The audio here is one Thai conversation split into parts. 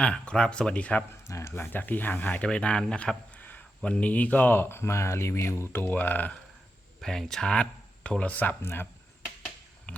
อะครับสวัสดีครับอ่าหลังจากที่ห่างหายกันไปนานนะครับ วันนี้ก็มารีวิวตัวแผงชาร์จโทรศัพท์นะครับ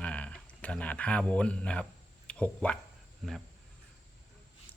อ่าขนาด 5 โวลต์นะครับ 6 วัตต์นะครับ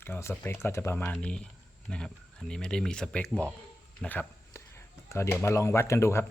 ก็สเปคก็จะประมาณนี้นะครับ อันนี้ไม่ได้มีสเปคบอกนะครับ ก็เดี๋ยวมาลองวัดกันดูครับ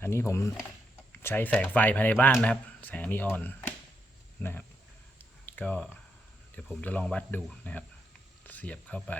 อันนี้ผมใช้แสงไฟภายในบ้านนะครับ แสงนีออนนะครับ ก็ ดี๋ยวผมจะลองวัดดูนะครับ เสียบเข้าไป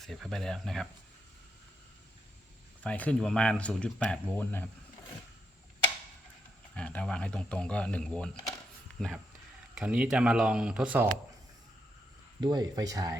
เสียบเข้าไปแล้วนะครับ ไฟขึ้นอยู่ประมาณ 0.8 โวลต์นะครับถ้าวางให้ตรงๆก็ 1 โวลต์นะครับ คราวนี้จะมาลองทดสอบด้วยไฟฉาย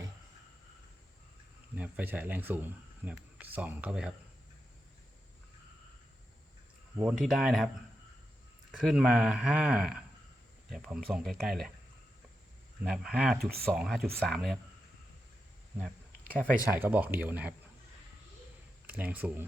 นะครับไฟฉายแรงสูงนะครับส่องเข้าไปครับ โวลต์ที่ได้นะครับ ขึ้นมา 5 เดี๋ยวผมส่งใกล้ ๆ เลยนะครับ5.2 5.3 เลยครับนะครับ แค่ไฟฉายก็บอกเดียวนะครับ แรงสูง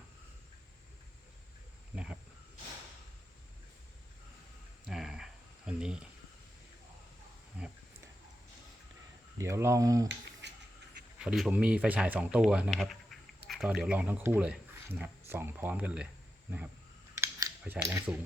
นะครับ อ่า อันนี้นะครับ เดี๋ยวลอง พอดีผมมีไฟฉายสองตัวนะครับ ก็เดี๋ยวลองทั้งคู่เลยนะครับ ส่องพร้อมกันเลยนะครับ ไฟฉายแรงสูง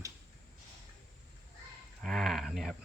อ่า เนี่ยครับ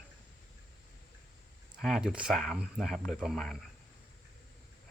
ห้าจุดสามนะครับ โดยประมาณ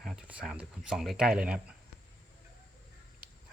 ห้าจุดสามเดี๋ยวผมส่องใกล้ๆเลยนะครับ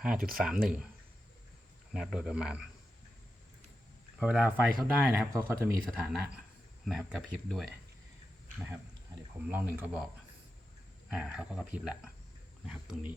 ห้าจุดสามหนึ่งนะครับ โดยประมาณ พอเวลาไฟเขาได้นะครับเขาก็จะมีสถานะนะครับกระพริบด้วยนะครับ เดี๋ยวผมลองหนึ่งก็บอก อ่าเขาก็กระพริบแล้วนะครับ ตรงนี้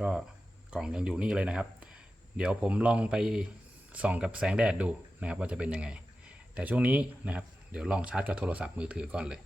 ก็ กล่องยังอยู่นี่เลยนะครับ เดี๋ยวผมลองไปส่องกับแสงแดดดูนะครับ ว่าจะเป็นยังไง แต่ช่วงนี้นะครับ เดี๋ยวลองชาร์จกับโทรศัพท์มือถือก่อนเลย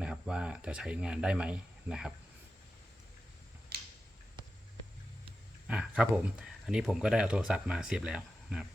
นะครับ ว่าจะใช้งานได้ไหมนะครับอะครับผม อันนี้ผมก็ได้เอาโทรศัพท์มาเสียบแล้วนะครับ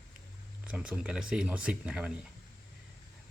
Samsung Galaxy Note 10 นะครับอันนี้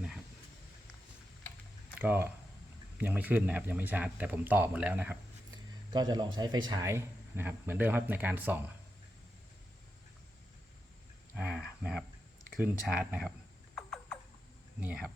นะครับ ก็ยังไม่ขึ้นนะครับ ยังไม่ชาร์จ แต่ผมต่อหมดแล้วนะครับ ก็จะลองใช้ไฟฉาย นะครับ เหมือนเดิมครับในการส่องอ่านะครับ ขึ้นชาร์จนะครับนี่ครับ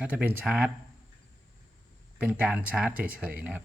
ก็จะเป็นชาร์จเป็นการชาร์จเฉยๆนะครับ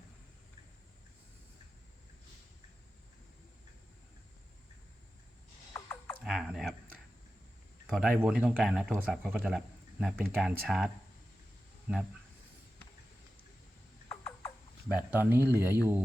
อ่าเนี่ยครับพอได้โวลต์ที่ต้องการนะโทรศัพท์เขาก็จะรับนะเป็นการชาร์จนะครับแบตตอนนี้เหลืออยู่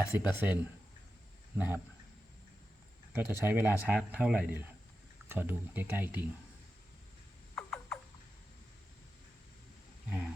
80%นะครับ ก็จะใช้เวลาชาร์จเท่าไหร่เดี๋ยวขอดูใกล้ๆอีกทีอ่า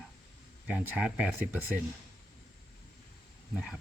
การชาร์จ 80%นะครับ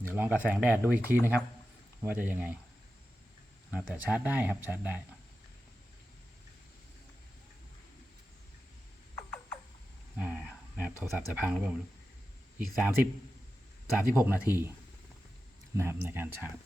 เดี๋ยวลองกระแสงแดดดูอีกทีนะครับ ว่าจะยังไง แต่ชาร์จได้ครับชาร์จได้ อ่านะครับ โทรศัพท์จะพังหรือเปล่าอีกสามสิบสามสิบหกนาทีนะครับในการชาร์จ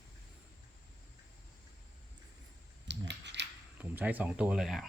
ผมใช้สองตัวเลยอะ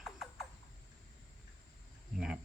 นะครับ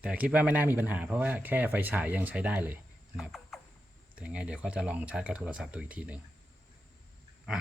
แต่คิดว่าไม่น่ามีปัญหาเพราะว่าแค่ไฟฉายยังใช้ได้เลยนะครับแต่ไงเดี๋ยวก็จะลองชาร์จกับโทรศัพท์ตัวอีกทีหนึ่งอะ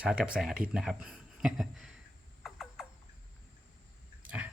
ชาร์จกับแสงอาทิตย์นะครับ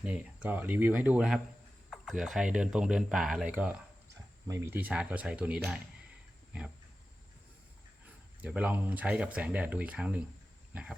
นี่ก็รีวิวให้ดูนะครับเผื่อใครเดินตรงเดินป่าอะไรก็ไม่มีที่ชาร์จก็ใช้ตัวนี้ได้นะครับ เดี๋ยวไปลองใช้กับแสงแดดดูอีกครั้งหนึ่งนะครับ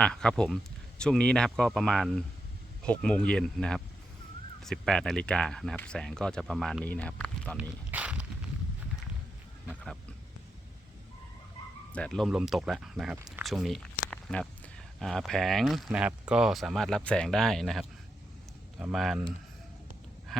อะครับผมช่วงนี้นะครับก็ประมาณ6โมงเย็นนะครับ18นาฬิกานะครับ แสงก็จะประมาณนี้นะครับ ตอนนี้นะครับ แดดล่มลมตกแล้วนะครับ ช่วงนี้นะครับ แผงนะครับก็สามารถรับแสงได้นะครับ ประมาณ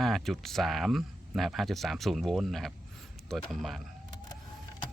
5.3 นะครับ 5.30 โวลต์นะครับ โดยประมาณ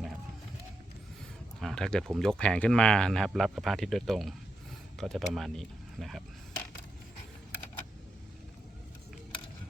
นะครับถ้าเกิดผมยกแผงขึ้นมานะครับ รับกับพระอาทิตย์โดยตรงก็จะประมาณนี้นะครับ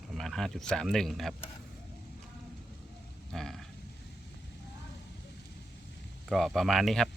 ประมาณ 5.31 นะครับก็ประมาณนี้ครับ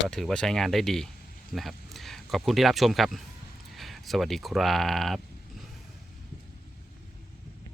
ก็ถือว่าใช้งานได้ดี นะครับ ขอบคุณที่รับชมครับ สวัสดีครับ